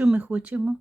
Що ми хочемо?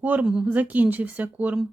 Корму, закінчився корм.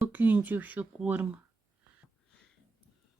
Закінчився корм.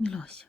Кс-кс-кс.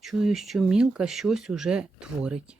Чую, що мілка щось уже творить.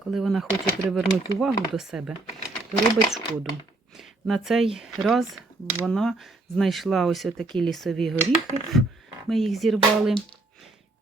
Коли вона хоче привернути увагу до себе, то робить шкоду. На цей раз вона знайшла ось такі лісові горіхи, ми їх зірвали,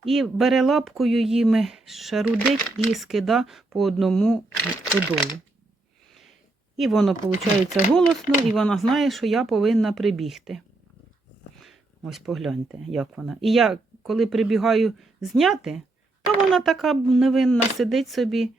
і бере лапкою їми, шарудить і скида по одному додолу. І воно, виходить, голосно, і вона знає, що я повинна прибігти. Ось погляньте, як вона. І я, коли прибігаю зняти, то вона така невинна сидить собі,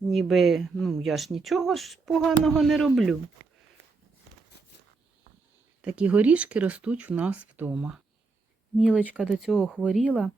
ніби ну, я ж нічого ж поганого не роблю. Такі горішки ростуть в нас вдома. Мілочка до цього хворіла,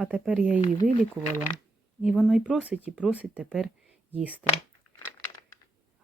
а тепер я її вилікувала, і вона й просить, і просить тепер їсти.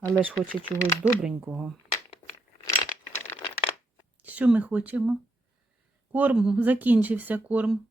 Але ж хоче чогось добренького. Що ми хочемо? Корму, закінчився корм.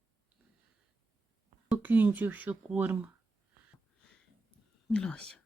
Закінчився корм. Кс-кс-кс.